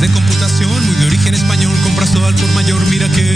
de computación, muy de origen español, compras todo al por mayor, mira que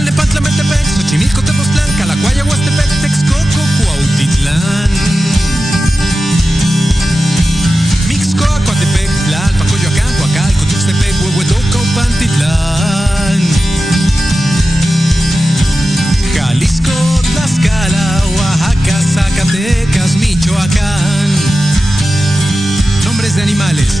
de animales.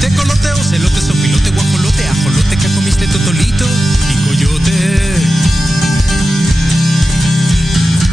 Tecolote, ocelote, sopilote, guajolote, ajolote, que comiste totolito y coyote.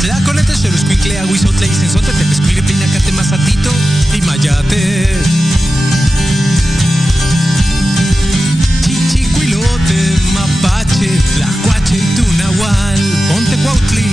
la Tlacolete, xeroscuincle, aguizotle, y sensote, tepescuire, pinacate, mazatito y mayate. Chichicuilote, mapache, tlacuache y tunahual, ponte cuautli,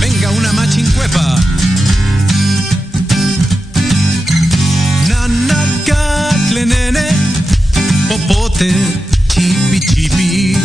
venga una machincuepa. chicle nene, popote, chipi chipi,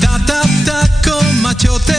tata taco machote,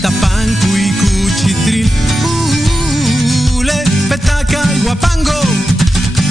tapan cuchitril, uh, ule, petaca y guapango,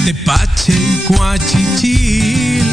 tepache y cuachichil,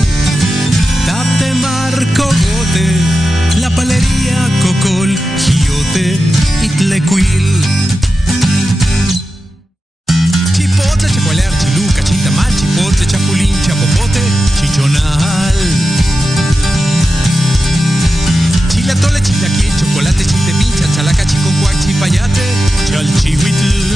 tate marco gote, la palería cocol, giote, itlequil.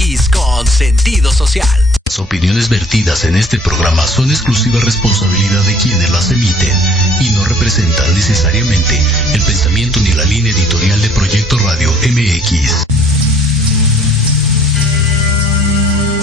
MX con sentido social. Las opiniones vertidas en este programa son exclusiva responsabilidad de quienes las emiten y no representan necesariamente el pensamiento ni la línea editorial de Proyecto Radio MX.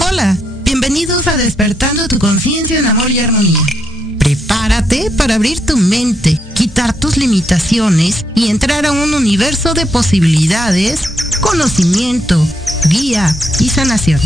Hola, bienvenidos a Despertando tu conciencia en amor y armonía. Prepárate para abrir tu mente, quitar tus limitaciones y entrar a un universo de posibilidades, conocimiento, guía y sanación.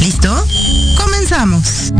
¿Listo? Comenzamos.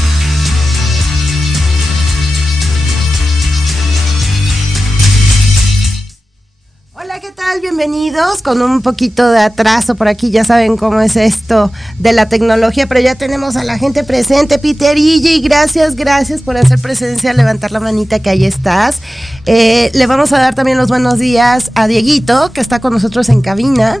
Bienvenidos con un poquito de atraso por aquí. Ya saben cómo es esto de la tecnología, pero ya tenemos a la gente presente. Peter y gracias, gracias por hacer presencia, levantar la manita que ahí estás. Eh, le vamos a dar también los buenos días a Dieguito, que está con nosotros en cabina.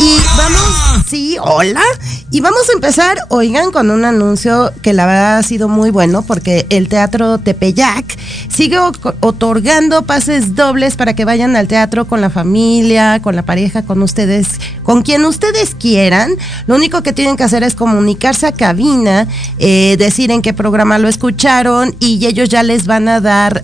Y vamos, sí, hola. Y vamos a empezar, oigan, con un anuncio que la verdad ha sido muy bueno porque el Teatro Tepeyac sigue otorgando pases dobles para que vayan al teatro con la familia, con la pareja, con ustedes, con quien ustedes quieran. Lo único que tienen que hacer es comunicarse a cabina, eh, decir en qué programa lo escucharon y ellos ya les van a dar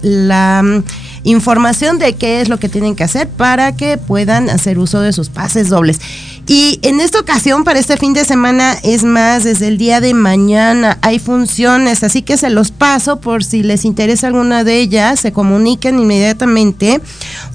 la información de qué es lo que tienen que hacer para que puedan hacer uso de sus pases dobles. Y en esta ocasión, para este fin de semana, es más, desde el día de mañana hay funciones, así que se los paso por si les interesa alguna de ellas, se comuniquen inmediatamente.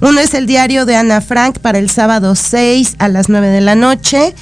Uno es el diario de Ana Frank para el sábado 6 a las 9 de la noche.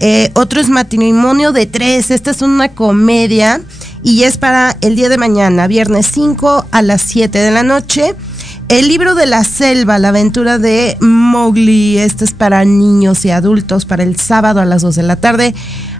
Eh, otro es Matrimonio de Tres, esta es una comedia y es para el día de mañana, viernes 5 a las 7 de la noche. El libro de la selva, la aventura de Mowgli, este es para niños y adultos para el sábado a las 2 de la tarde.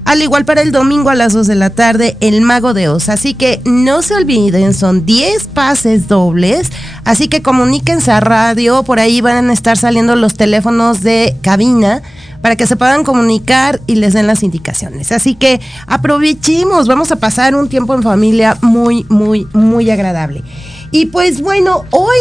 Al igual para el domingo a las 2 de la tarde, El Mago de Oz. Así que no se olviden, son 10 pases dobles. Así que comuníquense a radio, por ahí van a estar saliendo los teléfonos de cabina para que se puedan comunicar y les den las indicaciones. Así que aprovechemos, vamos a pasar un tiempo en familia muy, muy, muy agradable. Y pues bueno, hoy,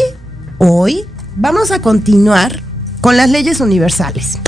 hoy vamos a continuar con las leyes universales.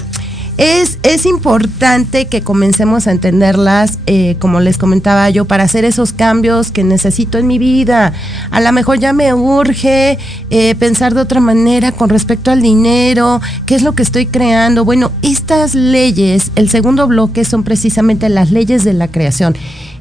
Es, es importante que comencemos a entenderlas, eh, como les comentaba yo, para hacer esos cambios que necesito en mi vida. A lo mejor ya me urge eh, pensar de otra manera con respecto al dinero, qué es lo que estoy creando. Bueno, estas leyes, el segundo bloque son precisamente las leyes de la creación.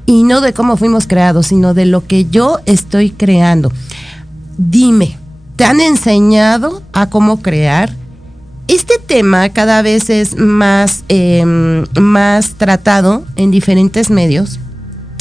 y no de cómo fuimos creados, sino de lo que yo estoy creando. Dime, ¿te han enseñado a cómo crear? Este tema cada vez es más, em, más tratado en diferentes medios.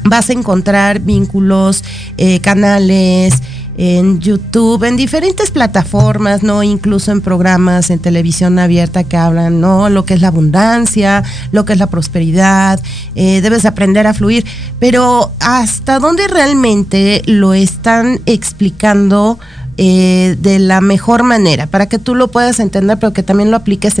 Vas a encontrar vínculos, eh, canales, en YouTube, en diferentes plataformas, ¿no? Incluso en programas en televisión abierta que hablan, ¿no? Lo que es la abundancia, lo que es la prosperidad, eh, debes aprender a fluir, pero hasta dónde realmente lo están explicando eh, de la mejor manera, para que tú lo puedas entender, pero que también lo apliques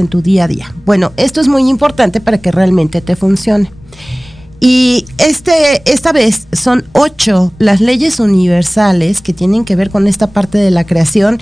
en tu día a día. Bueno, esto es muy importante para que realmente te funcione. Y este, esta vez son ocho las leyes universales que tienen que ver con esta parte de la creación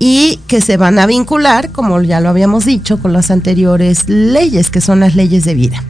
y que se van a vincular, como ya lo habíamos dicho, con las anteriores leyes, que son las leyes de vida.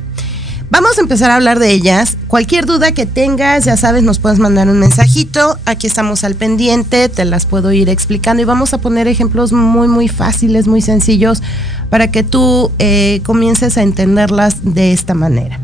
Vamos a empezar a hablar de ellas. Cualquier duda que tengas, ya sabes, nos puedes mandar un mensajito. Aquí estamos al pendiente, te las puedo ir explicando y vamos a poner ejemplos muy, muy fáciles, muy sencillos, para que tú eh, comiences a entenderlas de esta manera.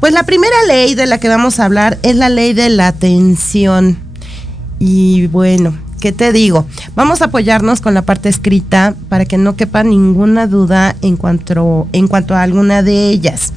Pues la primera ley de la que vamos a hablar es la ley de la atención. Y bueno, ¿qué te digo? Vamos a apoyarnos con la parte escrita para que no quepa ninguna duda en cuanto, en cuanto a alguna de ellas.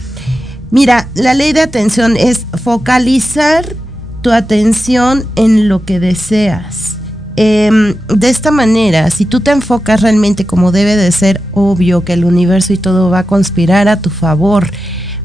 Mira, la ley de atención es focalizar tu atención en lo que deseas. Em, de esta manera, si tú te enfocas realmente como debe de ser, obvio que el universo y todo va a conspirar a tu favor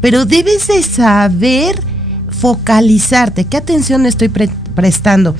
pero debes de saber focalizarte, qué atención estoy prestando.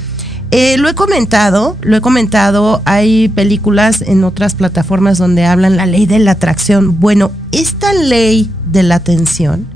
Eh, lo he comentado, lo he comentado, hay películas en otras plataformas donde hablan la ley de la atracción. Bueno, esta ley de la atención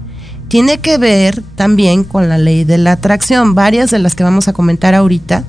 tiene que ver también con la ley de la atracción. Varias de las que vamos a comentar ahorita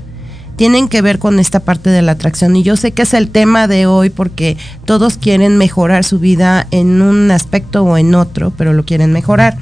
tienen que ver con esta parte de la atracción. Y yo sé que es el tema de hoy porque todos quieren mejorar su vida en un aspecto o en otro, pero lo quieren mejorar.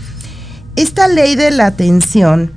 Esta ley de la atención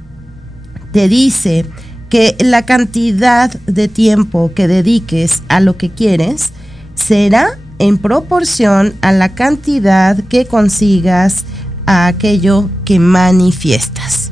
te dice que la cantidad de tiempo que dediques a lo que quieres será en proporción a la cantidad que consigas a aquello que manifiestas.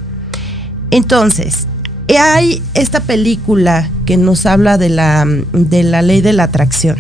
Entonces, hay esta película que nos habla de la, de la ley de la atracción.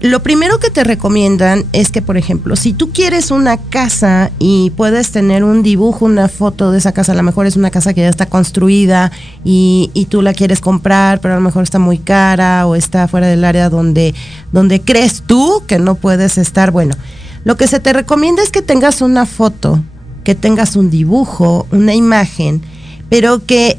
Lo primero que te recomiendan es que, por ejemplo, si tú quieres una casa y puedes tener un dibujo, una foto de esa casa, a lo mejor es una casa que ya está construida y, y tú la quieres comprar, pero a lo mejor está muy cara o está fuera del área donde, donde crees tú que no puedes estar. Bueno, lo que se te recomienda es que tengas una foto, que tengas un dibujo, una imagen pero que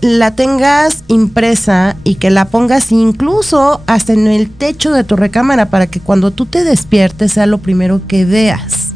la tengas impresa y que la pongas incluso hasta en el techo de tu recámara para que cuando tú te despiertes sea lo primero que veas.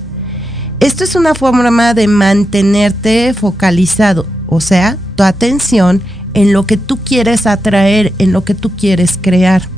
Esto es una forma de mantenerte focalizado, o sea, tu atención en lo que tú quieres atraer, en lo que tú quieres crear.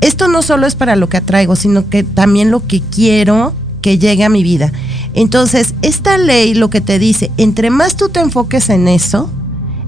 Esto no solo es para lo que atraigo, sino que también lo que quiero que llegue a mi vida. Entonces, esta ley lo que te dice, entre más tú te enfoques en eso,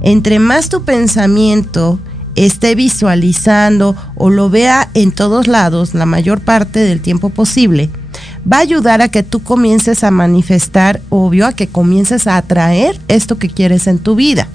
entre más tu pensamiento esté visualizando o lo vea en todos lados la mayor parte del tiempo posible, va a ayudar a que tú comiences a manifestar, obvio, a que comiences a atraer esto que quieres en tu vida.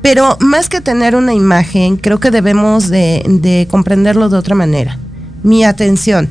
Pero más que tener una imagen, creo que debemos de, comprenderlo de otra manera. Mi atención.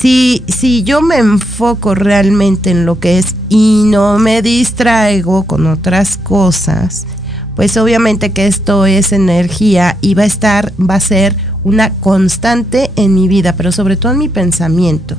Si, si yo me enfoco realmente en lo que es y no me distraigo con otras cosas, pues obviamente que esto es energía y va a estar, va a ser una constante en mi vida, pero sobre todo en mi pensamiento.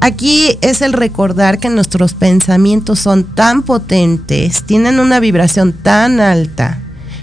Aquí es el recordar que nuestros pensamientos son tan potentes, tienen una vibración tan alta,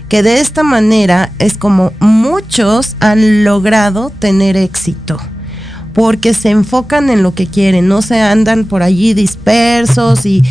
que de esta manera es como muchos han logrado tener éxito porque se enfocan en lo que quieren, no se andan por allí dispersos y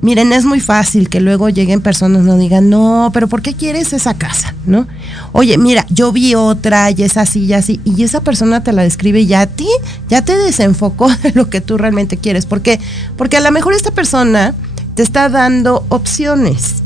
Miren, es muy fácil que luego lleguen personas y nos digan, no, pero ¿por qué quieres esa casa? ¿No? Oye, mira, yo vi otra y es así y así, y esa persona te la describe y ya a ti ya te desenfocó de lo que tú realmente quieres. ¿Por qué? Porque a lo mejor esta persona te está dando opciones.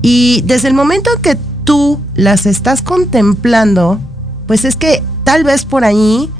Y desde el momento que tú las estás contemplando, pues es que tal vez por ahí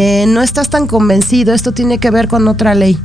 eh, no estás tan convencido, esto tiene que ver con otra ley.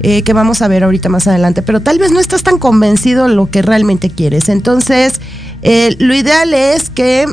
eh, que vamos a ver ahorita más adelante, pero tal vez no estás tan convencido de lo que realmente quieres. Entonces, eh, lo ideal es que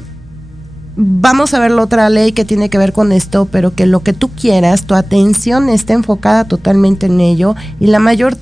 vamos a ver la otra ley que tiene que ver con esto, pero que lo que tú quieras, tu atención esté enfocada totalmente en ello y la mayor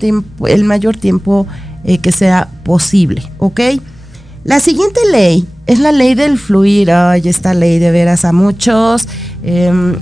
el mayor tiempo que sea posible, ¿ok? La siguiente ley es la ley del fluir. Ay, esta ley de veras a muchos em,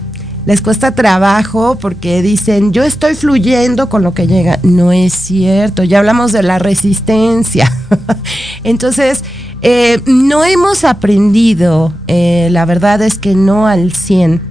les cuesta trabajo porque dicen, yo estoy fluyendo con lo que llega. No es cierto, ya hablamos de la resistencia. Entonces, eh, no hemos aprendido, eh, la verdad es que no al 100,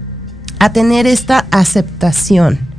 a tener esta aceptación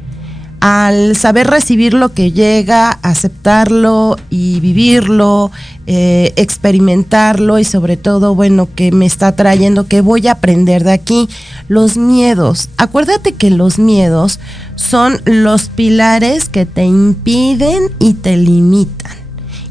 al saber recibir lo que llega, aceptarlo y vivirlo, eh, experimentarlo y sobre todo, bueno, que me está trayendo, que voy a aprender de aquí. Los miedos. Acuérdate que los miedos son los pilares que te impiden y te limitan.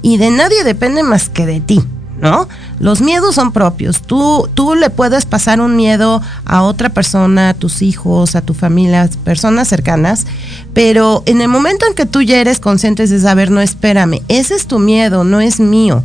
Y de nadie depende más que de ti. ¿No? Los miedos son propios. Tú, tú le puedes pasar un miedo a otra persona, a tus hijos, a tu familia, personas cercanas, pero en el momento en que tú ya eres consciente de saber, no, espérame, ese es tu miedo, no es mío.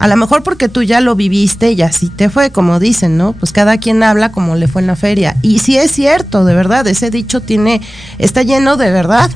A lo mejor porque tú ya lo viviste y así te fue, como dicen, ¿no? Pues cada quien habla como le fue en la feria. Y sí es cierto, de verdad, ese dicho tiene, está lleno de verdad.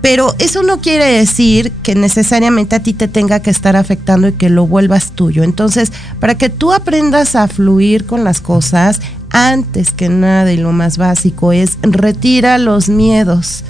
Pero eso no quiere decir que necesariamente a ti te tenga que estar afectando y que lo vuelvas tuyo. Entonces, para que tú aprendas a fluir con las cosas, antes que nada y lo más básico es retira los miedos.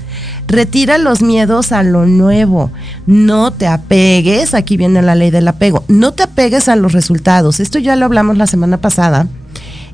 Retira los miedos a lo nuevo. No te apegues, aquí viene la ley del apego, no te apegues a los resultados. Esto ya lo hablamos la semana pasada,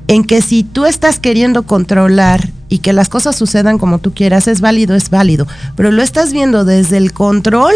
en que si tú estás queriendo controlar y que las cosas sucedan como tú quieras, es válido, es válido. Pero lo estás viendo desde el control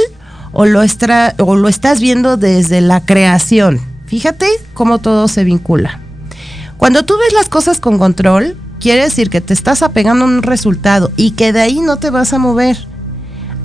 o lo, o lo estás viendo desde la creación. Fíjate cómo todo se vincula. Cuando tú ves las cosas con control, quiere decir que te estás apegando a un resultado y que de ahí no te vas a mover.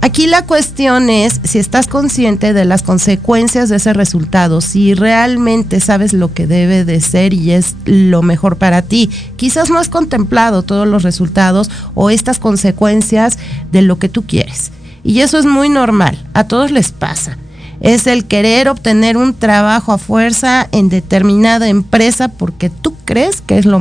Aquí la cuestión es si estás consciente de las consecuencias de ese resultado, si realmente sabes lo que debe de ser y es lo mejor para ti. Quizás no has contemplado todos los resultados o estas consecuencias de lo que tú quieres. Y eso es muy normal, a todos les pasa. Es el querer obtener un trabajo a fuerza en determinada empresa porque tú crees que es lo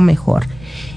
mejor.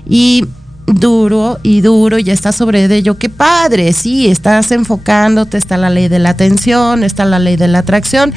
Y duro y duro, ya está sobre ello, qué padre, sí, estás enfocándote, está la ley de la atención, está la ley de la atracción,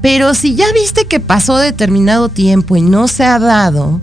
pero si ya viste que pasó determinado tiempo y no se ha dado,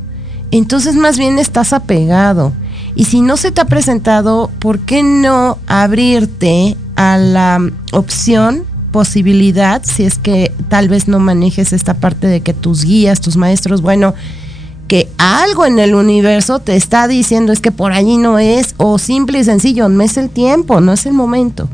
entonces más bien estás apegado. Y si no se te ha presentado, ¿por qué no abrirte a la opción, posibilidad, si es que tal vez no manejes esta parte de que tus guías, tus maestros, bueno, que algo en el universo te está diciendo es que por allí no es, o simple y sencillo, no es el tiempo, no es el momento.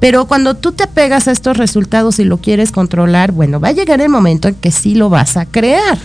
Pero cuando tú te pegas a estos resultados y lo quieres controlar, bueno, va a llegar el momento en que sí lo vas a crear.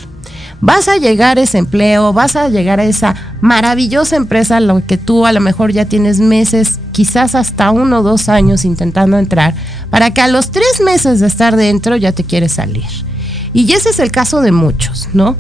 Vas a llegar a ese empleo, vas a llegar a esa maravillosa empresa, lo que tú a lo mejor ya tienes meses, quizás hasta uno o dos años intentando entrar, para que a los tres meses de estar dentro ya te quieres salir. Y ese es el caso de muchos, ¿no?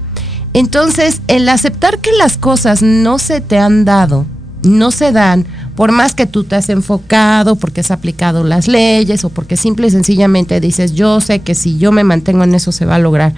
Entonces, el aceptar que las cosas no se te han dado, no se dan, por más que tú te has enfocado, porque has aplicado las leyes o porque simple y sencillamente dices, yo sé que si yo me mantengo en eso se va a lograr.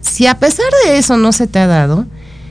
Si a pesar de eso no se te ha dado,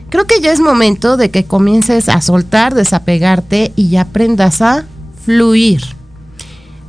creo que ya es momento de que comiences a soltar, desapegarte y ya aprendas a fluir.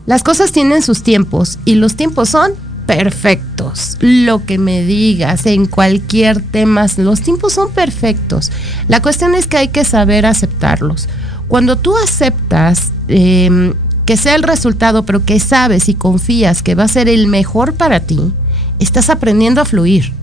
Las cosas tienen sus tiempos y los tiempos son perfectos. Lo que me digas en cualquier tema, los tiempos son perfectos. La cuestión es que hay que saber aceptarlos. Cuando tú aceptas em, que sea el resultado, pero que sabes y confías que va a ser el mejor para ti, estás aprendiendo a fluir.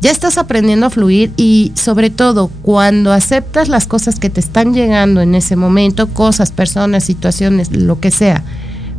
Ya estás aprendiendo a fluir y sobre todo cuando aceptas las cosas que te están llegando en ese momento, cosas, personas, situaciones, lo que sea,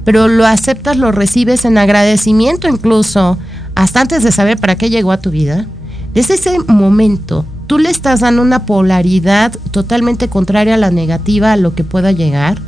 pero lo aceptas, lo recibes en agradecimiento incluso, hasta antes de saber para qué llegó a tu vida. Desde ese momento, tú le estás dando una polaridad totalmente contraria a la negativa, a lo que pueda llegar,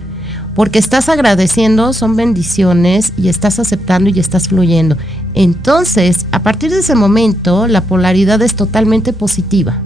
porque estás agradeciendo, son bendiciones y estás aceptando y estás fluyendo. Entonces, a partir de ese momento, la polaridad es totalmente positiva.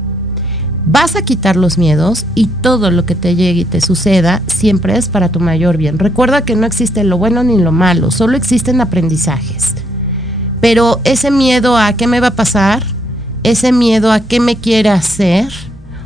Vas a quitar los miedos y todo lo que te llegue y te suceda siempre es para tu mayor bien. Recuerda que no existe lo bueno ni lo malo, solo existen aprendizajes. Pero ese miedo a qué me va a pasar, ese miedo a qué me quiere hacer,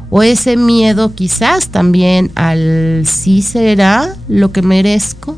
o ese miedo quizás también al sí será lo que merezco,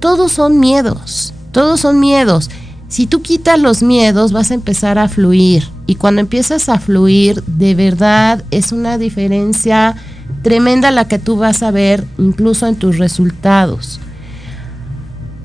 todos son miedos, todos son miedos. Si tú quitas los miedos, vas a empezar a fluir. Y cuando empiezas a fluir, de verdad es una diferencia tremenda la que tú vas a ver incluso en tus resultados.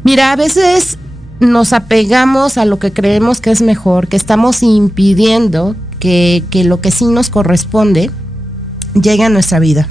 Mira, a veces nos apegamos a lo que creemos que es mejor, que estamos impidiendo que, que lo que sí nos corresponde llegue a nuestra vida.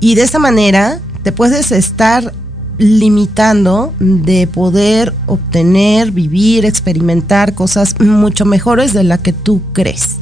Y de esa manera te puedes estar limitando de poder obtener, vivir, experimentar cosas mucho mejores de la que tú crees.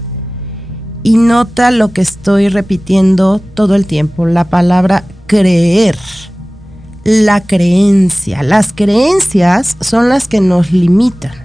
Y nota lo que estoy repitiendo todo el tiempo, la palabra creer, la creencia. Las creencias son las que nos limitan.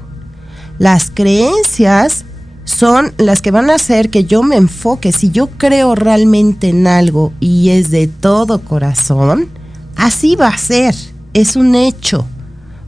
Las creencias son las que van a hacer que yo me enfoque. Si yo creo realmente en algo y es de todo corazón, Así va a ser, es un hecho,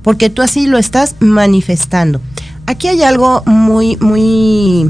porque tú así lo estás manifestando. Aquí hay algo muy, muy,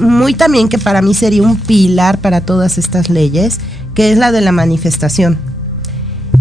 muy también que para mí sería un pilar para todas estas leyes, que es la de la manifestación.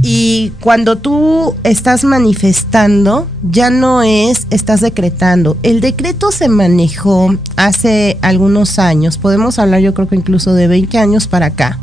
Y cuando tú estás manifestando, ya no es, estás decretando. El decreto se manejó hace algunos años, podemos hablar yo creo que incluso de 20 años para acá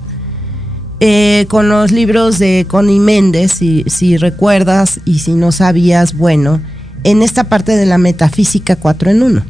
eh, con los libros de Connie Méndez, si, si recuerdas y si no sabías, bueno, en esta parte de la metafísica 4 en 1.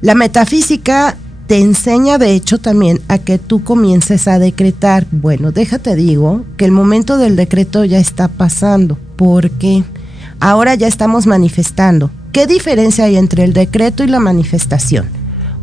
La metafísica te enseña de hecho también a que tú comiences a decretar. Bueno, déjate digo que el momento del decreto ya está pasando. porque Ahora ya estamos manifestando. ¿Qué diferencia hay entre el decreto y la manifestación?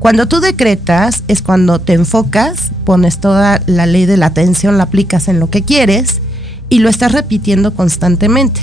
Cuando tú decretas es cuando te enfocas, pones toda la ley de la atención, la aplicas en lo que quieres y lo estás repitiendo constantemente.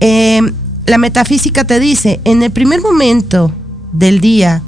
Em, la metafísica te dice, en el primer momento del día,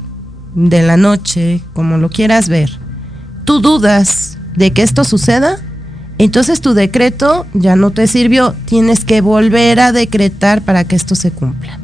de la noche, como lo quieras ver, tú dudas de que esto suceda, entonces tu decreto ya no te sirvió, tienes que volver a decretar para que esto se cumpla.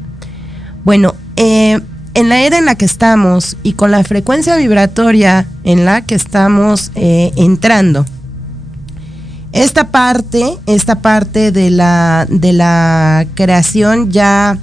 Bueno, eh, en la era en la que estamos y con la frecuencia vibratoria en la que estamos eh, entrando, esta parte, esta parte de la, de la creación ya,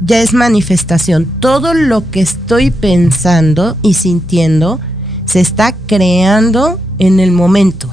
ya es manifestación. Todo lo que estoy pensando y sintiendo se está creando en el momento.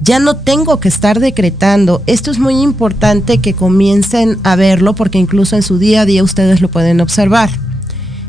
Ya no tengo que estar decretando. Esto es muy importante que comiencen a verlo porque incluso en su día a día ustedes lo pueden observar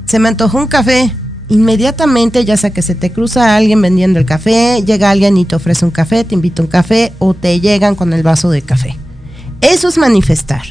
se me antojó un café. Inmediatamente, ya sea que se te cruza alguien vendiendo el café, llega alguien y te ofrece un café, te invita un café o te llegan con el vaso de café. Eso es manifestar.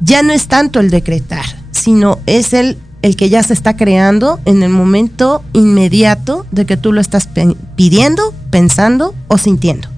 Ya no es tanto el decretar, sino es el, el que ya se está creando en el momento inmediato de que tú lo estás pidiendo, pensando o sintiendo.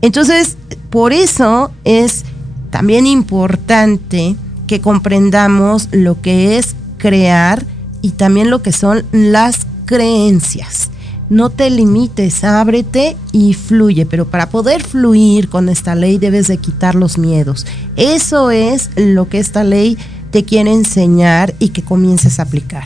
Entonces, por eso es también importante que comprendamos lo que es crear y también lo que son las creencias. No te limites, ábrete y fluye, pero para poder fluir con esta ley debes de quitar los miedos. Eso es lo que esta ley te quiere enseñar y que comiences a aplicar.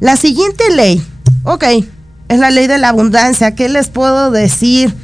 La siguiente ley, ok, es la ley de la abundancia. ¿Qué les puedo decir?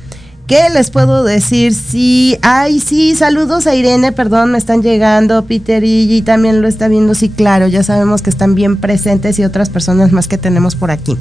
¿Qué les puedo decir? Sí, ay, sí, saludos a Irene, perdón, me están llegando, Peter y, también lo está viendo, sí, claro, ya sabemos que están bien presentes y otras personas más que tenemos por aquí.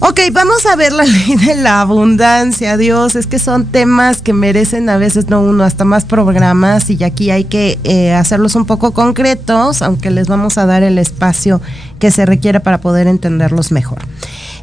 Ok, vamos a ver la ley de la abundancia, Dios, es que son temas que merecen a veces no uno, hasta más programas y aquí hay que eh, hacerlos un poco concretos, aunque les vamos a dar el espacio que se requiere para poder entenderlos mejor.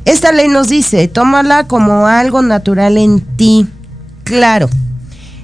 Esta ley nos dice, tómala como algo natural en ti. Claro,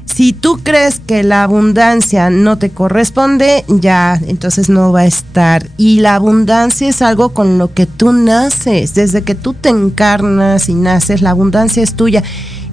si tú crees que la abundancia no te corresponde, ya, entonces no va a estar. Y la abundancia es algo con lo que tú naces. Desde que tú te encarnas y naces, la abundancia es tuya.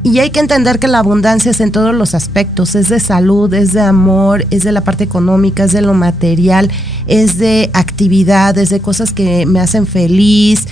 Y hay que entender que la abundancia es en todos los aspectos, es de salud, es de amor, es de la parte económica, es de lo material, es de actividades, de cosas que me hacen feliz,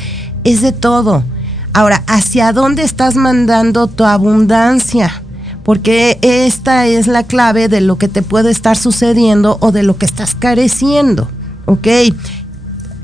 es de todo. Ahora, ¿hacia dónde estás mandando tu abundancia? Porque esta es la clave de lo que te puede estar sucediendo o de lo que estás careciendo. ¿Ok?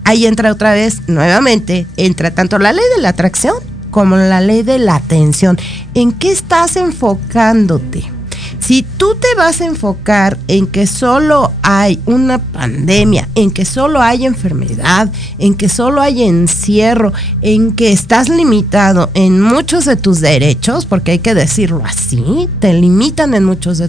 Ahí entra otra vez, nuevamente, entra tanto la ley de la atracción como la ley de la atención. ¿En qué estás enfocándote? Si tú te vas a enfocar en que solo hay una pandemia, en que solo hay enfermedad, en que solo hay encierro, en que estás limitado en muchos de tus derechos, porque hay que decirlo así, te limitan en muchos de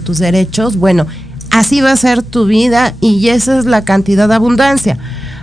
tus derechos, bueno, así va a ser tu vida y esa es la cantidad de abundancia.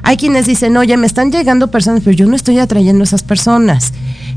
Hay quienes dicen, oye, me están llegando personas, pero yo no estoy atrayendo a esas personas.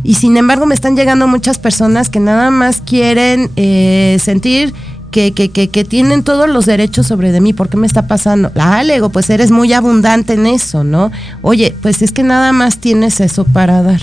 Y sin embargo me están llegando muchas personas que nada más quieren eh, sentir que, que, que, que, tienen todos los derechos sobre de mí. ¿Por qué me está pasando? Ah, le digo, pues eres muy abundante en eso, ¿no? Oye, pues es que nada más tienes eso para dar.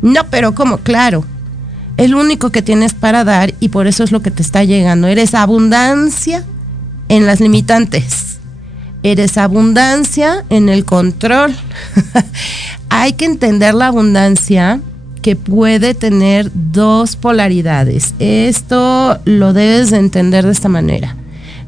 No, pero ¿cómo? Claro. El único que tienes para dar y por eso es lo que te está llegando. Eres abundancia en las limitantes. Eres abundancia en el control. Hay que entender la abundancia que puede tener dos polaridades. Esto lo debes de entender de esta manera.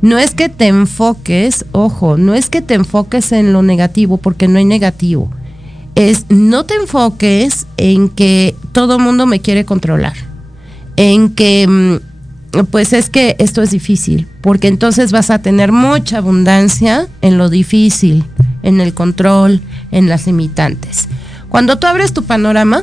No es que te enfoques, ojo, no es que te enfoques en lo negativo, porque no hay negativo. Es no te enfoques en que todo mundo me quiere controlar. En que, mm, pues es que esto es difícil, porque entonces vas a tener mucha abundancia en lo difícil, en el control, en las limitantes. Cuando tú abres tu panorama,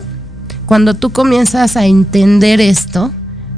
cuando tú comienzas a entender esto,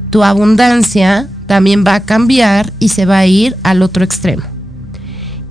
tu abundancia también va a cambiar y se va a ir al otro extremo.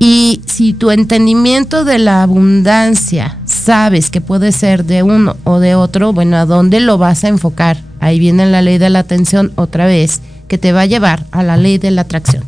Y si tu entendimiento de la abundancia sabes que puede ser de uno o de otro, bueno, ¿a dónde lo vas a enfocar? Ahí viene la ley de la atención otra vez, que te va a llevar a la ley de la atracción.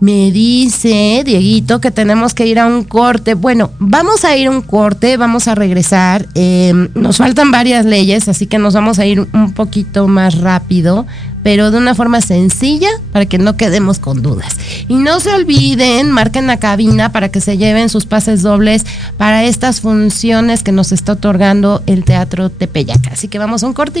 Me dice Dieguito que tenemos que ir a un corte. Bueno, vamos a ir a un corte, vamos a regresar. Eh, nos faltan varias leyes, así que nos vamos a ir un poquito más rápido, pero de una forma sencilla para que no quedemos con dudas. Y no se olviden, marquen la cabina para que se lleven sus pases dobles para estas funciones que nos está otorgando el Teatro Tepeyac. Así que vamos a un corte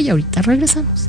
y ahorita regresamos.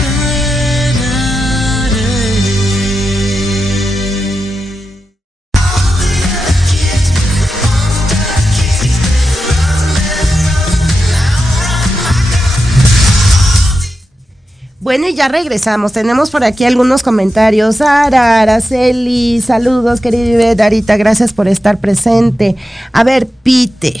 Regresamos. Tenemos por aquí algunos comentarios. Sara, Araceli, saludos, querida Darita, gracias por estar presente. A ver, Peter.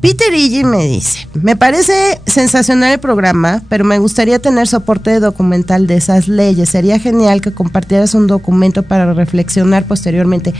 Peter Iggy me dice, me parece sensacional el programa, pero me gustaría tener soporte documental de esas leyes. Sería genial que compartieras un documento para reflexionar posteriormente.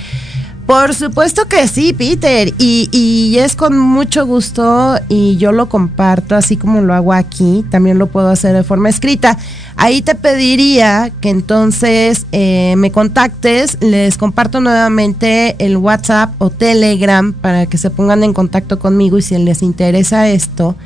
Por supuesto que sí, Peter. Y, y, es con mucho gusto y yo lo comparto así como lo hago aquí. También lo puedo hacer de forma escrita. Ahí te pediría que entonces eh, me contactes. Les comparto nuevamente el WhatsApp o Telegram para que se pongan en contacto conmigo y si les interesa esto.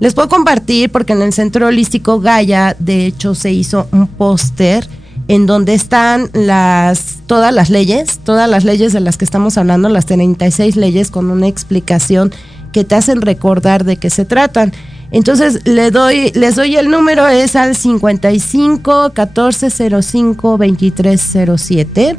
Les puedo compartir porque en el Centro Holístico Gaia, de hecho, se hizo un póster en donde están las todas las leyes, todas las leyes de las que estamos hablando, las 36 leyes con una explicación que te hacen recordar de qué se tratan. Entonces le doy, les doy el número, es al 55 1405 2307.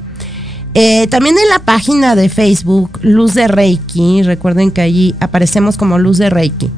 Eh, también en la página de Facebook, Luz de Reiki, recuerden que allí aparecemos como Luz de Reiki.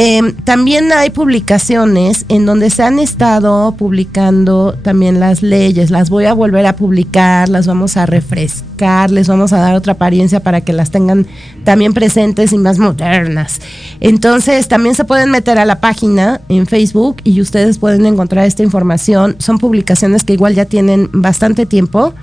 Eh, también hay publicaciones en donde se han estado publicando también las leyes. Las voy a volver a publicar, las vamos a refrescar, les vamos a dar otra apariencia para que las tengan también presentes y más modernas. Entonces, también se pueden meter a la página en Facebook y ustedes pueden encontrar esta información. Son publicaciones que igual ya tienen bastante tiempo,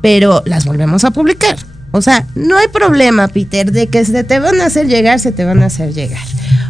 pero las volvemos a publicar. O sea, no hay problema, Peter, de que se te van a hacer llegar, se te van a hacer llegar.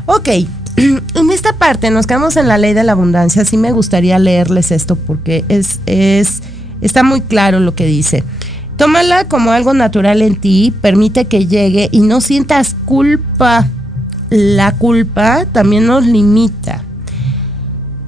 Ok, en esta parte nos quedamos en la ley de la abundancia. Sí me gustaría leerles esto porque es, es, está muy claro lo que dice. Tómala como algo natural en ti, permite que llegue y no sientas culpa. La culpa también nos limita.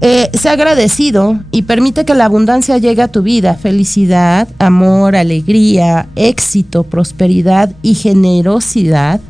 Eh, sea agradecido y permite que la abundancia llegue a tu vida. Felicidad, amor, alegría, éxito, prosperidad y generosidad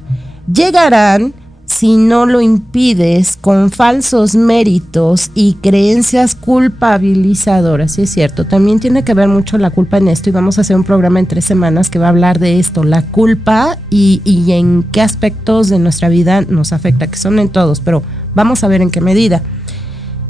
llegarán si no lo impides con falsos méritos y creencias culpabilizadoras. Sí, es cierto, también tiene que ver mucho la culpa en esto y vamos a hacer un programa en tres semanas que va a hablar de esto, la culpa y, y en qué aspectos de nuestra vida nos afecta, que son en todos, pero vamos a ver en qué medida.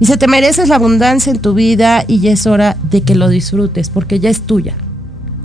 Dice, te mereces la abundancia en tu vida y ya es hora de que lo disfrutes porque ya es tuya.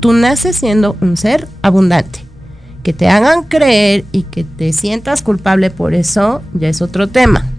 Tú naces siendo un ser abundante que te hagan creer y que te sientas culpable por eso, ya es otro tema.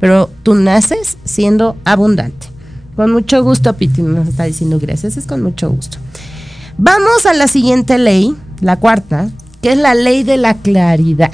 Pero tú naces siendo abundante. Con mucho gusto, Piti nos está diciendo gracias, es con mucho gusto. Vamos a la siguiente ley, la cuarta, que es la ley de la claridad.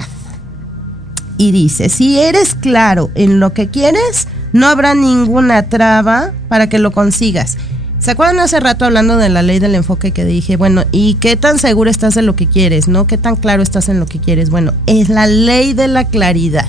Y dice, si eres claro en lo que quieres, no habrá ninguna traba para que lo consigas. ¿Se acuerdan hace rato hablando de la ley del enfoque que dije, bueno, ¿y qué tan seguro estás en lo que quieres? ¿No? ¿Qué tan claro estás en lo que quieres? Bueno, es la ley de la claridad.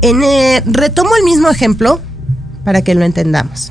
En, eh, retomo el mismo ejemplo para que lo entendamos.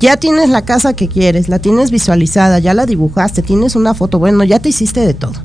Ya tienes la casa que quieres, la tienes visualizada, ya la dibujaste, tienes una foto, bueno, ya te hiciste de todo.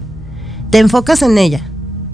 Te enfocas en ella.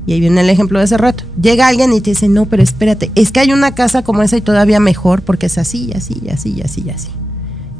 Y ahí viene el ejemplo de hace rato. Llega alguien y te dice, no, pero espérate, es que hay una casa como esa y todavía mejor porque es así, así, así, así, así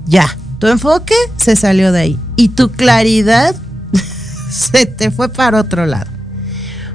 ya, tu enfoque se salió de ahí y tu claridad se te fue para otro lado.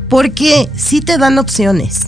Porque sí te dan opciones,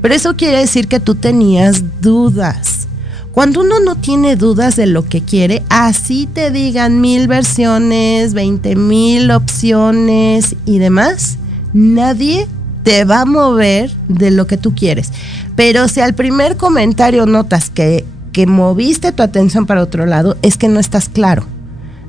pero eso quiere decir que tú tenías dudas. Cuando uno no tiene dudas de lo que quiere, así te digan mil versiones, veinte mil opciones y demás, nadie te va a mover de lo que tú quieres. Pero si al primer comentario notas que que moviste tu atención para otro lado es que no estás claro.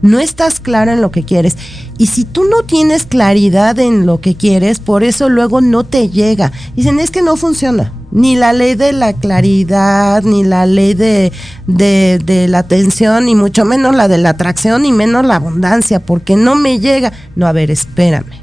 No estás claro en lo que quieres. Y si tú no tienes claridad en lo que quieres, por eso luego no te llega. Dicen, es que no funciona. Ni la ley de la claridad, ni la ley de, de, la atención, ni mucho menos la de la atracción, ni menos la abundancia, porque no me llega. No, a ver, espérame.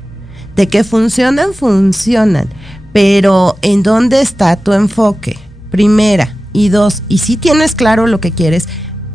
De que funcionan, funcionan. Pero ¿en dónde está tu enfoque? Primera, y dos, y si tienes claro lo que quieres,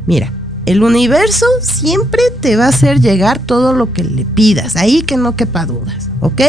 mira, el universo siempre te va a hacer llegar todo lo que le pidas, ahí que no quepa dudas, ¿ok?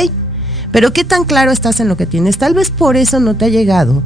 Pero qué tan claro estás en lo que tienes, tal vez por eso no te ha llegado,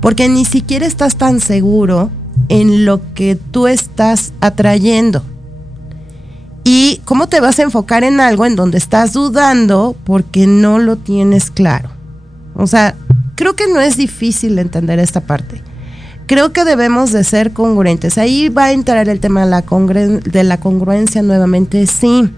porque ni siquiera estás tan seguro en lo que tú estás atrayendo. ¿Y cómo te vas a enfocar en algo en donde estás dudando porque no lo tienes claro? O sea, creo que no es difícil entender esta parte creo que debemos de ser congruentes. Ahí va a entrar el tema de la, congruencia nuevamente, sí.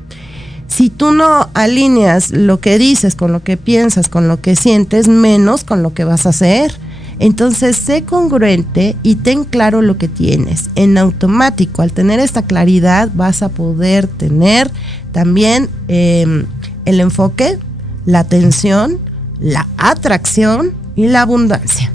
Si tú no alineas lo que dices con lo que piensas, con lo que sientes, menos con lo que vas a hacer. Entonces, sé congruente y ten claro lo que tienes. En automático, al tener esta claridad, vas a poder tener también em, el enfoque, la atención, la atracción y la abundancia.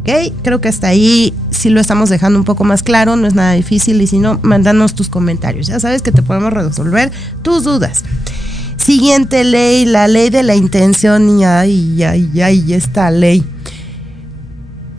¿Ok? Creo que hasta ahí sí lo estamos dejando un poco más claro, no es nada difícil y si no, mándanos tus comentarios. Ya sabes que te podemos resolver tus dudas. Siguiente ley, la ley de la intención y ay, ay, ay, esta ley.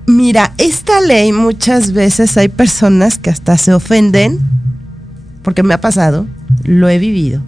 Mira, esta ley muchas veces hay personas que hasta se ofenden, porque me ha pasado, lo he vivido.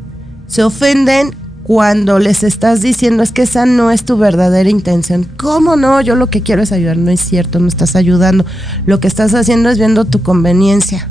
Se ofenden cuando les estás diciendo es que esa no es tu verdadera intención. ¿Cómo no? Yo lo que quiero es ayudar. No es cierto, no estás ayudando. Lo que estás haciendo es viendo tu conveniencia.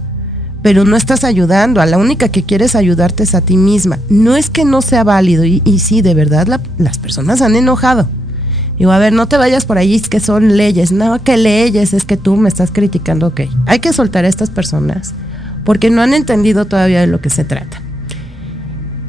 Pero no estás ayudando. A la única que quieres ayudarte es a ti misma. No es que no sea válido. Y, sí, de verdad, las personas han enojado. Digo, a ver, no te vayas por ahí, es que son leyes. No, ¿qué leyes? Es que tú me estás criticando. Ok, hay que soltar a estas personas porque no han entendido todavía de lo que se trata.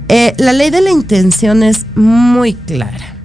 Eh, la ley de la intención es muy clara.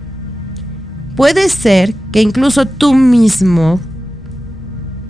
Puede ser que incluso tú mismo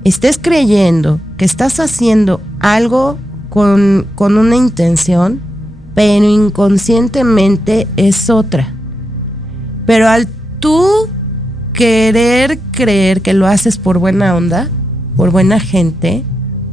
estés creyendo que estás haciendo algo con, con una intención, pero inconscientemente es otra. Pero al tú querer creer que lo haces por buena onda, por buena gente,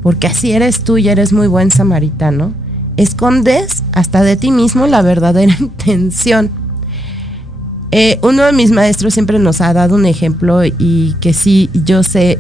porque así eres tú y eres muy buen samaritano, escondes hasta de ti mismo la verdadera intención. Eh, uno de mis maestros siempre nos ha dado un ejemplo y que sí, yo sé,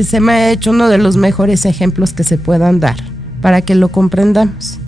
se me ha hecho uno de los mejores ejemplos que se puedan dar para que lo comprendamos.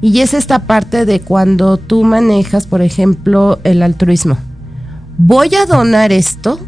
Y es esta parte de cuando tú manejas, por ejemplo, el altruismo voy a donar esto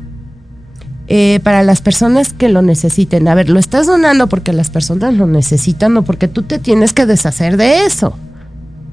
eh, para las personas que lo necesiten. A ver, lo estás donando porque las personas lo necesitan o porque tú te tienes que deshacer de eso.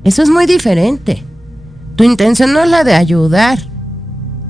Eso es muy diferente. Tu intención no es la de ayudar.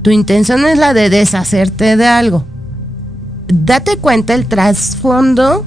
Tu intención es la de deshacerte de algo. Date cuenta el trasfondo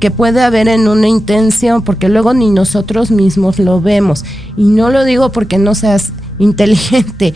que puede haber en una intención, porque luego ni nosotros mismos lo vemos. Y no lo digo porque no seas inteligente,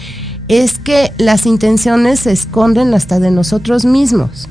es que las intenciones se esconden hasta de nosotros mismos.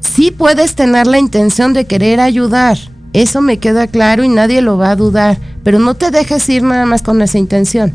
Sí puedes tener la intención de querer ayudar, eso me queda claro y nadie lo va a dudar, pero no te dejes ir nada más con esa intención.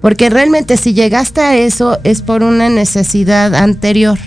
Porque realmente si llegaste a eso es por una necesidad anterior,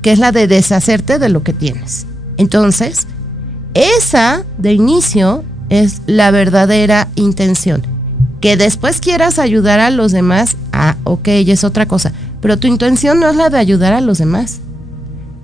que es la de deshacerte de lo que tienes. Entonces, esa de inicio es la verdadera intención. Que después quieras ayudar a los demás, ah, ok, es otra cosa. Pero tu intención no es la de ayudar a los demás.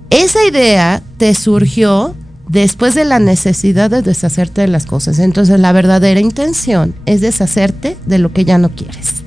Esa idea te surgió después de la necesidad de deshacerte de las cosas. Entonces la verdadera intención es deshacerte de lo que ya no quieres.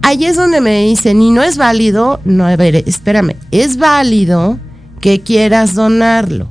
Ahí es donde me dicen, y no es válido, no, a ver, espérame, es válido que quieras donarlo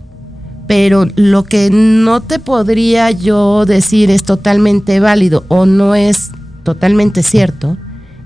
pero lo que no te podría yo decir es totalmente válido o no es totalmente cierto,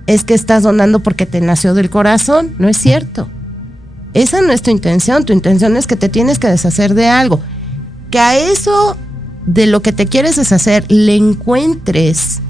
es que estás donando porque te nació del corazón, no es cierto. Esa no es tu intención, tu intención es que te tienes que deshacer de algo. Que a eso de lo que te quieres deshacer le encuentres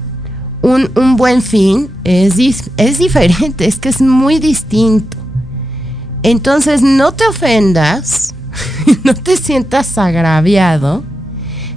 un, buen fin es, es diferente, es que es muy distinto. Entonces no te ofendas no te sientas agraviado.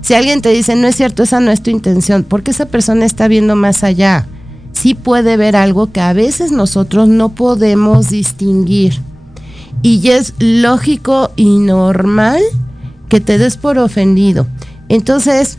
Si alguien te dice, no es cierto, esa no es tu intención, porque esa persona está viendo más allá. Sí puede ver algo que a veces nosotros no podemos distinguir. Y es lógico y normal que te des por ofendido. Entonces,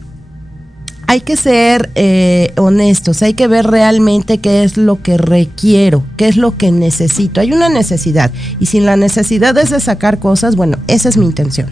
hay que ser eh, honestos, hay que ver realmente qué es lo que requiero, qué es lo que necesito. Hay una necesidad y si la necesidad es de sacar cosas, bueno, esa es mi intención.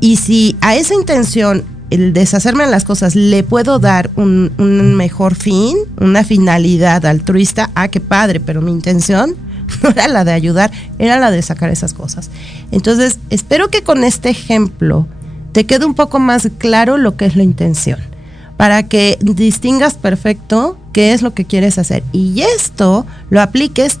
Y si a esa intención, el deshacerme de las cosas, le puedo dar un, un mejor fin, una finalidad altruista, ah, qué padre, pero mi intención no era la de ayudar, era la de sacar esas cosas. Entonces, espero que con este ejemplo te quede un poco más claro lo que es la intención para que distingas perfecto qué es lo que quieres hacer. Y esto lo apliques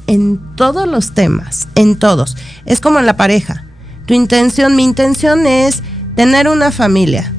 en todos los temas, en todos. Es como en la pareja. Tu intención, mi intención es tener una familia.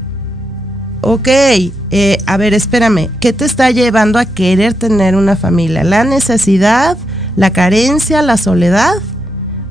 Ok, eh, a ver, espérame, ¿qué te está llevando a querer tener una familia? ¿La necesidad, la carencia, la soledad?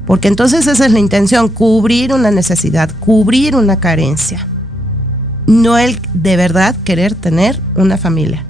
Porque entonces esa es la intención, cubrir una necesidad, cubrir una carencia. No el de verdad querer tener una familia.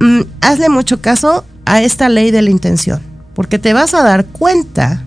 Mm, hazle mucho caso a esta ley de la intención, porque te vas a dar cuenta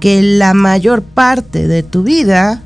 que la mayor parte de tu vida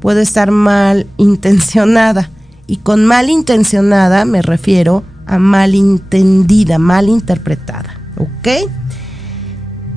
puede estar mal intencionada. Y con mal intencionada me refiero a mal entendida, mal interpretada. ¿Ok?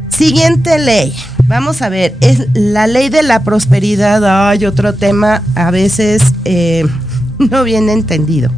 Siguiente ley. Vamos a ver, es la ley de la prosperidad. Hay otro tema a veces eh, no bien entendido.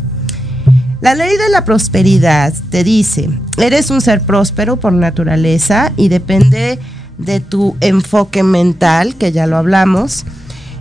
La ley de la prosperidad te dice, eres un ser próspero por naturaleza y depende de tu enfoque mental, que ya lo hablamos.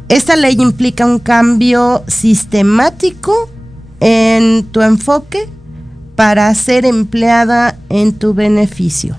Esta ley implica un cambio sistemático en tu enfoque para ser empleada en tu beneficio.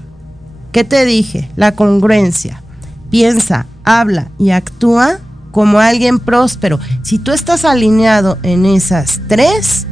¿Qué te dije? La congruencia. Piensa, habla y actúa como alguien próspero. Si tú estás alineado en esas tres,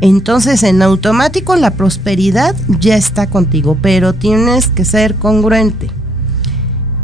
entonces en automático la prosperidad ya está contigo, pero tienes que ser congruente.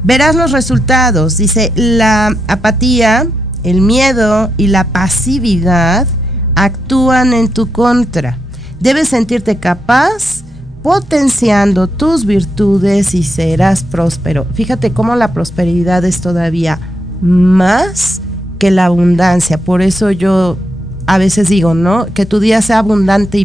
Verás los resultados. Dice, la apatía, el miedo y la pasividad actúan en tu contra. Debes sentirte capaz potenciando tus virtudes y serás próspero. Fíjate cómo la prosperidad es todavía más que la abundancia. Por eso yo a veces digo, ¿no? Que tu día sea abundante y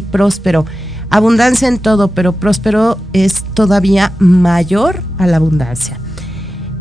próspero. Abundancia en todo, pero próspero es todavía mayor a la abundancia.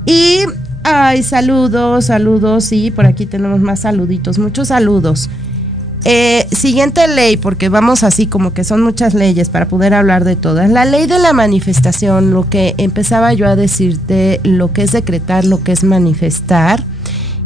Y, ay, saludos, saludos, y por aquí tenemos más saluditos, muchos saludos. Eh, siguiente ley, porque vamos así como que son muchas leyes para poder hablar de todas. La ley de la manifestación, lo que empezaba yo a decirte, lo que es decretar, lo que es manifestar.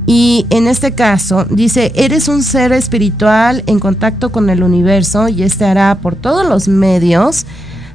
Y en este caso dice, eres un ser espiritual en contacto con el universo y este hará por todos los medios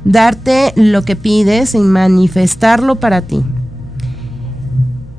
darte lo que pides y manifestarlo para ti.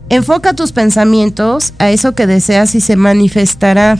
Enfoca tus pensamientos a eso que deseas y se manifestará.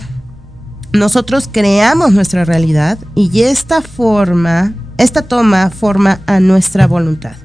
Nosotros creamos nuestra realidad y esta forma, esta toma forma a nuestra voluntad.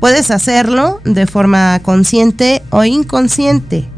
Puedes hacerlo de forma consciente o inconsciente.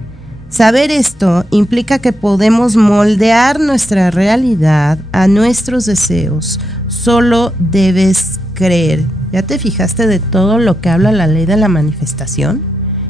Saber esto implica que podemos moldear nuestra realidad a nuestros deseos. Solo debes creer. ¿Ya te fijaste de todo lo que habla la ley de la manifestación?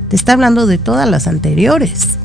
Te está hablando de todas las anteriores.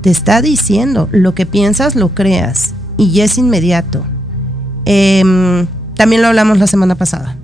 Te está diciendo lo que piensas, lo creas. Y es inmediato. Em, también lo hablamos la semana pasada.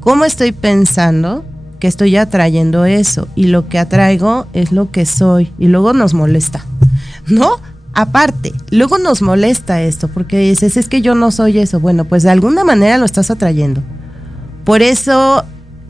¿Cómo estoy pensando? que estoy atrayendo eso y lo que atraigo es lo que soy y luego nos molesta, ¿no? Aparte, luego nos molesta esto porque dices, es que yo no soy eso. Bueno, pues de alguna manera lo estás atrayendo. Por eso,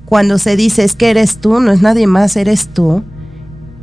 cuando se dice es que eres tú, no es nadie más, eres tú.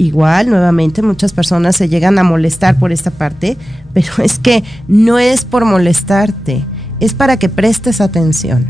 Igual, nuevamente, muchas personas se llegan a molestar por esta parte, pero es que no es por molestarte, es para que prestes atención.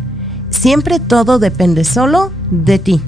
Siempre todo depende solo de ti.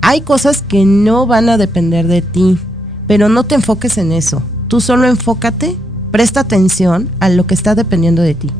Hay cosas que no van a depender de ti, pero no te enfoques en eso. Tú solo enfócate, presta atención a lo que está dependiendo de ti.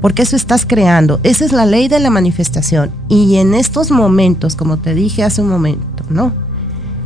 Porque eso estás creando. Esa es la ley de la manifestación. Y en estos momentos, como te dije hace un momento, ¿no?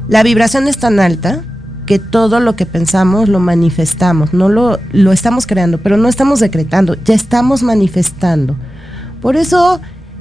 La vibración es tan alta que todo lo que pensamos lo manifestamos, no lo, lo estamos creando, pero no estamos decretando, ya estamos manifestando. Por eso,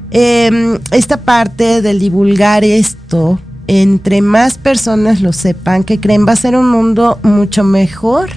em, esta parte del divulgar esto entre más personas lo sepan, que creen, va a ser un mundo mucho mejor,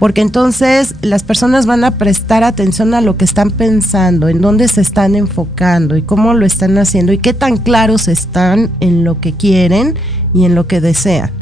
porque entonces las personas van a prestar atención a lo que están pensando, en dónde se están enfocando y cómo lo están haciendo y qué tan claros están en lo que quieren y en lo que desean.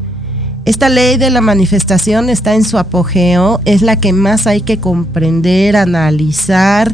Esta ley de la manifestación está en su apogeo, es la que más hay que comprender, analizar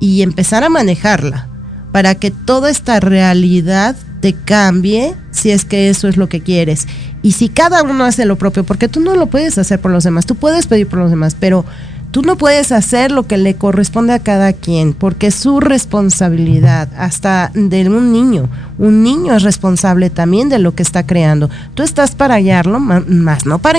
y empezar a manejarla para que toda esta realidad te cambie si es que eso es lo que quieres. Y si cada uno hace lo propio, porque tú no lo puedes hacer por los demás, tú puedes pedir por los demás, pero tú no puedes hacer lo que le corresponde a cada quien, porque es su responsabilidad, hasta de un niño. Un niño es responsable también de lo que está creando. Tú estás para hallarlo, más no para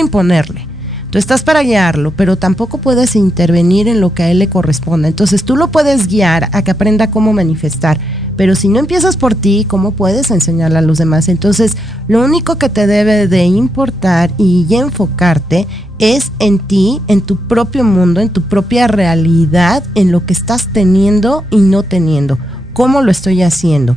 imponerle. Tú estás para guiarlo, pero tampoco puedes intervenir en lo que a él le corresponda. Entonces tú lo puedes guiar a que aprenda cómo manifestar, pero si no empiezas por ti, ¿cómo puedes enseñarle a los demás? Entonces lo único que te debe de importar y enfocarte es en ti, en tu propio mundo, en tu propia realidad, en lo que estás teniendo y no teniendo. ¿Cómo lo estoy haciendo?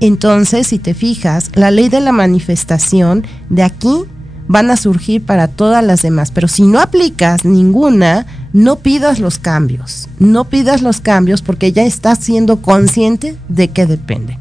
Entonces, si te fijas, la ley de la manifestación de aquí van a surgir para todas las demás, pero si no aplicas ninguna, no pidas los cambios, no pidas los cambios porque ya estás siendo consciente de que depende.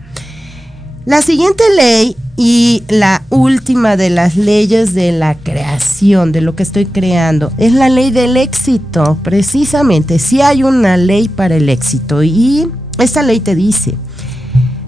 La siguiente ley y la última de las leyes de la creación, de lo que estoy creando, es la ley del éxito. Precisamente, si hay una ley para el éxito y esta ley te dice,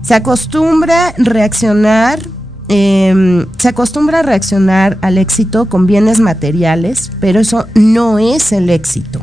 se acostumbra reaccionar, em, se acostumbra a reaccionar al éxito con bienes materiales, pero eso no es el éxito.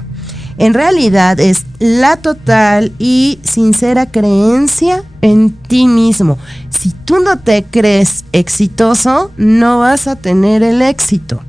En realidad es la total y sincera creencia en ti mismo. Si tú no te crees exitoso, no vas a tener el éxito.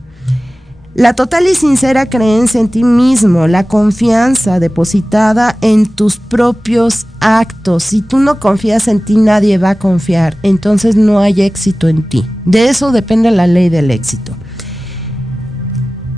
La total y sincera creencia en ti mismo, la confianza depositada en tus propios actos. Si tú no confías en ti, nadie va a confiar. Entonces no hay éxito en ti. De eso depende la ley del éxito.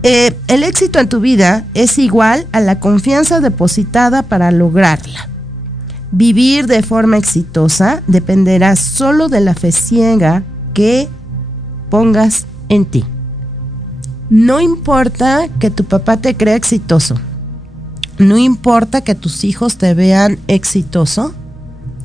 Eh, el éxito en tu vida es igual a la confianza depositada para lograrla. Vivir de forma exitosa dependerá solo de la fe ciega que pongas en ti. No importa que tu papá te crea exitoso. No importa que tus hijos te vean exitoso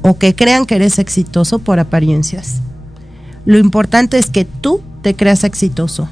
o que crean que eres exitoso por apariencias. Lo importante es que tú te creas exitoso.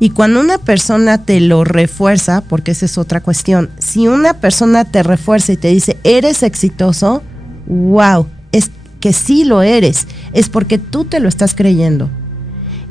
Y cuando una persona te lo refuerza, porque esa es otra cuestión, si una persona te refuerza y te dice, eres exitoso, wow, es que sí lo eres, es porque tú te lo estás creyendo.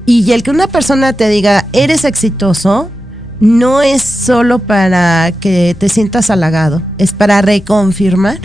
Y el que una persona te diga, eres exitoso, no es solo para que te sientas halagado, es para reconfirmar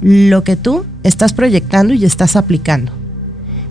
lo que tú estás proyectando y estás aplicando.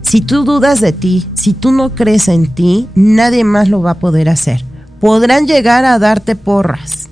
Si tú dudas de ti, si tú no crees en ti, nadie más lo va a poder hacer. Podrán llegar a darte porras,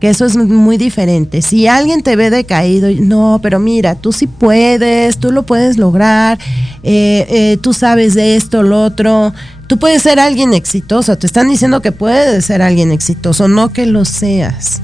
que eso es muy diferente. Si alguien te ve decaído, no, pero mira, tú sí puedes, tú lo puedes lograr, eh, eh, tú sabes de esto, lo otro, tú puedes ser alguien exitoso, te están diciendo que puedes ser alguien exitoso, no que lo seas.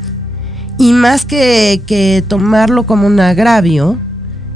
Y más que, que tomarlo como un agravio,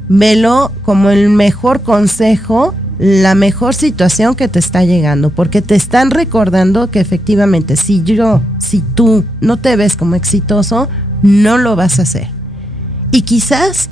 velo como el mejor consejo la mejor situación que te está llegando, porque te están recordando que efectivamente si yo, si tú no te ves como exitoso, no lo vas a hacer. Y quizás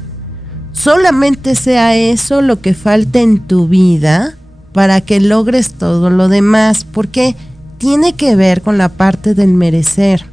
solamente sea eso lo que falta en tu vida para que logres todo lo demás, porque tiene que ver con la parte del merecer.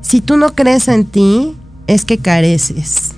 Si tú no crees en ti, es que careces.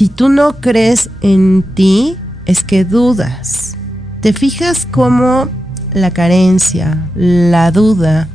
Si tú no crees en ti, es que dudas. ¿Te fijas cómo la carencia, la duda,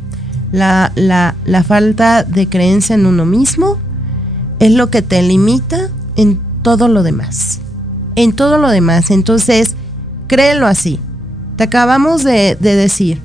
la, la, falta de creencia en uno mismo es lo que te limita en todo lo demás? En todo lo demás. Entonces, créelo así. Te acabamos de, de decir,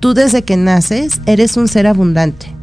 tú desde que naces eres un ser abundante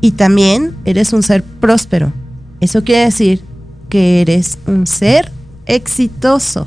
y también eres un ser próspero. Eso quiere decir que eres un ser exitoso.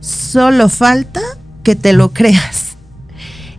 Solo falta que te lo creas.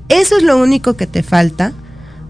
Eso es lo único que te falta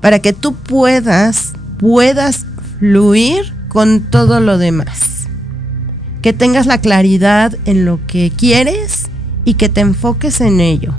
para que tú puedas, puedas fluir con todo lo demás. Que tengas la claridad en lo que quieres y que te enfoques en ello.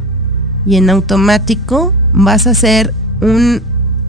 Y en automático vas a ser un,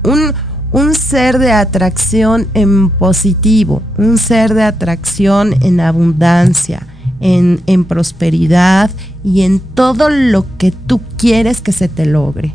un, un ser de atracción en positivo, un ser de atracción en abundancia en, prosperidad y en todo lo que tú quieres que se te logre.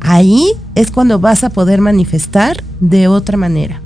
Ahí es cuando vas a poder manifestar de otra manera.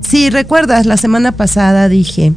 Si recuerdas, la semana pasada dije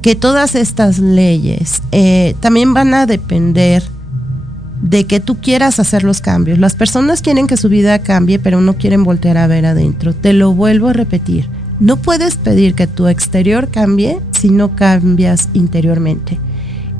que todas estas leyes eh, también van a depender de que tú quieras hacer los cambios. Las personas quieren que su vida cambie, pero no quieren voltear a ver adentro. Te lo vuelvo a repetir no puedes pedir que tu exterior cambie si no cambias interiormente.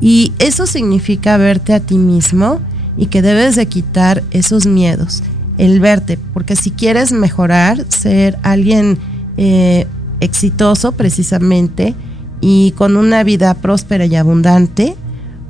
Y eso significa verte a ti mismo y que debes de quitar esos miedos. el verte, porque si quieres mejorar, ser alguien eh, exitoso precisamente y con una vida próspera y abundante,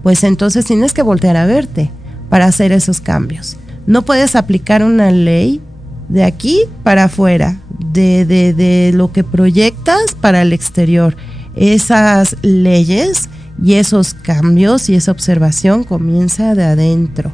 pues entonces tienes que voltear a verte para hacer esos cambios. No puedes aplicar una ley de aquí para afuera, de, de, de lo que proyectas para el exterior. Esas leyes y esos cambios y esa observación comienza de adentro.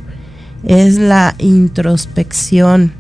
Es la introspección.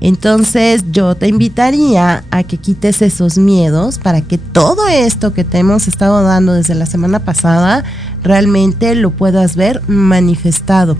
Entonces yo te invitaría a que quites esos miedos para que todo esto que te hemos estado dando desde la semana pasada realmente lo puedas ver manifestado.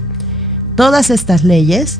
Todas estas leyes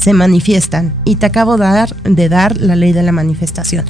se manifiestan y te acabo de dar, de dar la ley de la manifestación.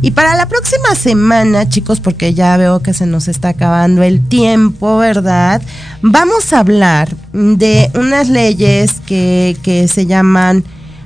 Y para la próxima semana, chicos, porque ya veo que se nos está acabando el tiempo, ¿verdad? Vamos a hablar de unas leyes que, que se llaman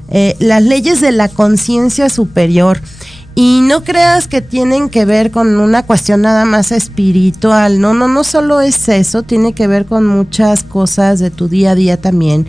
eh, las leyes de la conciencia superior. Y no creas que tienen que ver con una cuestión nada más espiritual. No, no, no solo es eso, tiene que ver con muchas cosas de tu día a día también.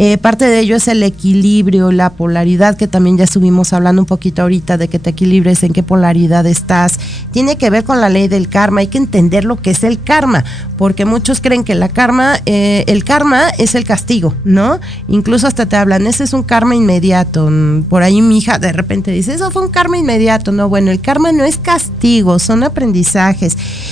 Eh, parte de ello es el equilibrio, la polaridad, que también ya estuvimos hablando un poquito ahorita de que te equilibres, en qué polaridad estás. Tiene que ver con la ley del karma, hay que entender lo que es el karma, porque muchos creen que la karma, eh, el karma es el castigo, ¿no? Incluso hasta te hablan, ese es un karma inmediato. Por ahí mi hija de repente dice, eso fue un karma inmediato. No, bueno, el karma no es castigo, son aprendizajes.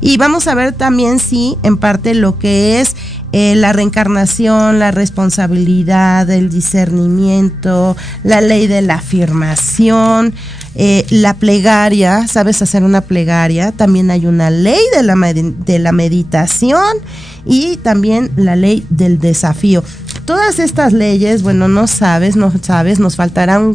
Y vamos a ver también, sí, en parte lo que es eh, la reencarnación, la responsabilidad, el discernimiento, la ley de la afirmación, eh, la plegaria, sabes hacer una plegaria, también hay una ley de la, de la meditación y también la ley del desafío. Todas estas leyes, bueno, no sabes, no sabes, nos faltará un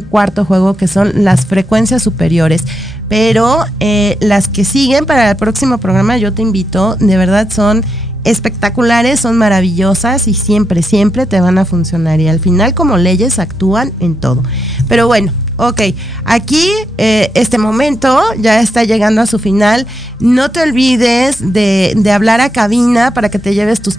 cuarto juego que son las frecuencias superiores, pero eh, las que siguen para el próximo programa yo te invito, de verdad son espectaculares, son maravillosas y siempre, siempre te van a funcionar. Y al final, como leyes, actúan en todo. Pero bueno, Ok, aquí eh, este momento ya está llegando a su final. No te olvides de, hablar a cabina para que te lleves tus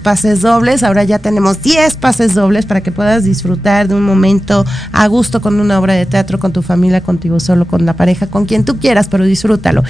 pases dobles. Ahora ya tenemos 10 pases dobles para que puedas disfrutar de un momento a gusto con una obra de teatro, con tu familia, contigo solo, con la pareja, con quien tú quieras, pero disfrútalo.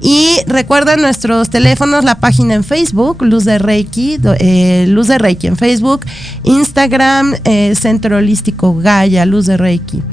Y recuerda nuestros teléfonos, la página en Facebook, Luz de Reiki, eh, Luz de Reiki en Facebook, Instagram, eh, Centro Holístico Gaia, Luz de Reiki.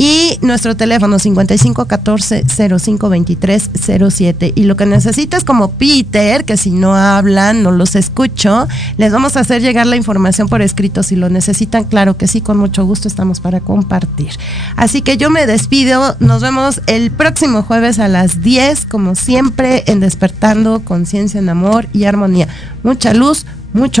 Y nuestro teléfono 5514 0523 07. Y lo que necesitas como Peter, que si no hablan, no los escucho, les vamos a hacer llegar la información por escrito. Si lo necesitan, claro que sí, con mucho gusto estamos para compartir. Así que yo me despido. Nos vemos el próximo jueves a las 10, como siempre, en Despertando Conciencia en Amor y Armonía. Mucha luz, mucho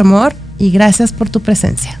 amor y gracias por tu presencia.